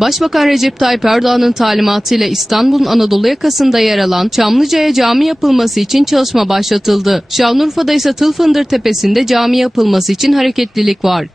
Başbakan Recep Tayyip Erdoğan'ın talimatıyla İstanbul'un Anadolu yakasında yer alan Çamlıca'ya cami yapılması için çalışma başlatıldı. Şanlıurfa'da ise Tılfındır Tepesi'nde cami yapılması için hareketlilik var.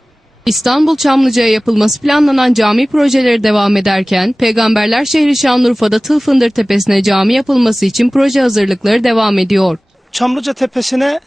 İstanbul Çamlıca'ya yapılması planlanan cami projeleri devam ederken, Peygamberler şehri Şanlıurfa'da Tılfındır Tepesi'ne cami yapılması için proje hazırlıkları devam ediyor. Çamlıca Tepesi'ne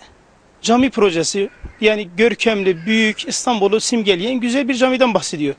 cami projesi yani görkemli, büyük, İstanbul'u simgeleyen güzel bir camiden bahsediyor.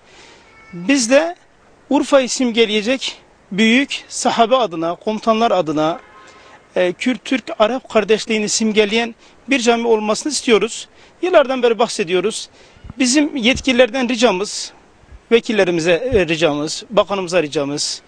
Biz de Urfa'yı simgeleyecek büyük sahabe adına, komutanlar adına, e, Kürt, Türk, Arap kardeşliğini simgeleyen bir cami olmasını istiyoruz. Yıllardan beri bahsediyoruz. Bizim yetkililerden ricamız, vekillerimize e, ricamız, bakanımıza ricamız,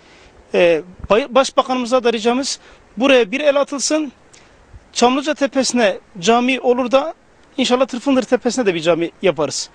e, başbakanımıza da ricamız buraya bir el atılsın. Çamlıca Tepesi'ne cami olur da inşallah Tırfındır Tepesi'ne de bir cami yaparız.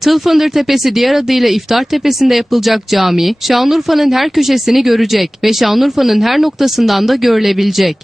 Tılfındır Tepesi diğer adıyla İftar Tepesi'nde yapılacak cami, Şanlıurfa'nın her köşesini görecek ve Şanlıurfa'nın her noktasından da görülebilecek.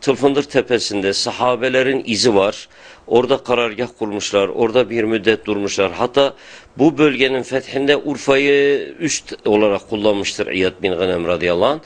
Tılfındır Tepesi'nde sahabelerin izi var. Orada karargah kurmuşlar. Orada bir müddet durmuşlar. Hatta bu bölgenin fethinde Urfa'yı üst olarak kullanmıştır İyad bin Ghanem radıyallahu anh.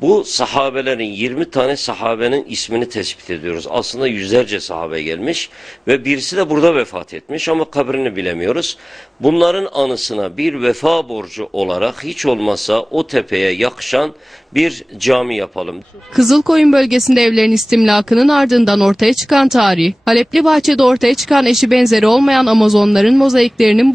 Bu sahabelerin 20 tane sahabenin ismini tespit ediyoruz. Aslında yüzlerce sahabe gelmiş ve birisi de burada vefat etmiş ama kabrini bilemiyoruz. Bunların anısına bir vefa borcu olarak hiç olmazsa o tepeye yakışan bir cami yapalım. Kızılkoyun bölgesinde evlerin istimlakının ardından ortaya çıkan tarih, Halepli Bahçe'de ortaya çıkan eşi benzeri olmayan Amazonların mozaiklerinin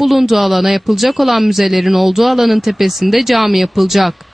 bulunduğu alana yapılacak olan müzelerin olduğu alanın tepesinde cami yapılacak.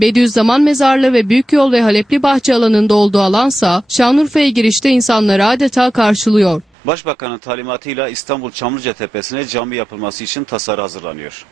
Bediüzzaman Mezarlığı ve Büyük Yol ve Halepli Bahçe alanında olduğu alansa Şanlıurfa'ya girişte insanları adeta karşılıyor. Başbakanın talimatıyla İstanbul Çamlıca Tepesi'ne cami yapılması için tasarı hazırlanıyor.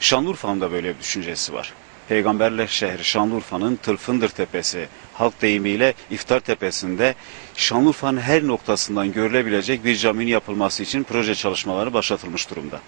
Şanlıurfa'nın da böyle bir düşüncesi var. Peygamberler şehri Şanlıurfa'nın Tırfındır Tepesi, halk deyimiyle İftar Tepesi'nde Şanlıurfa'nın her noktasından görülebilecek bir caminin yapılması için proje çalışmaları başlatılmış durumda.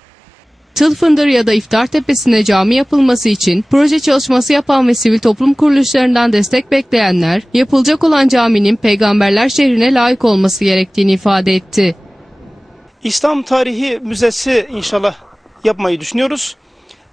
Tılfındır ya da İftar Tepesi'ne cami yapılması için proje çalışması yapan ve sivil toplum kuruluşlarından destek bekleyenler, yapılacak olan caminin Peygamberler şehrine layık olması gerektiğini ifade etti. İslam Tarihi Müzesi inşallah yapmayı düşünüyoruz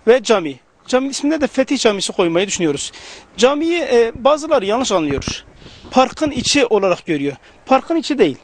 ve cami. Caminin ismine de Fetih Camisi koymayı düşünüyoruz. Camiyi e, bazıları yanlış anlıyor. Parkın içi olarak görüyor. Parkın içi değil.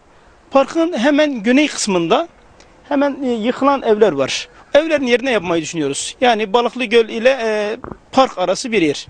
Parkın hemen güney kısmında hemen e, yıkılan evler var. Evlerin yerine yapmayı düşünüyoruz. Yani Balıklı Göl ile e, park arası bir yer.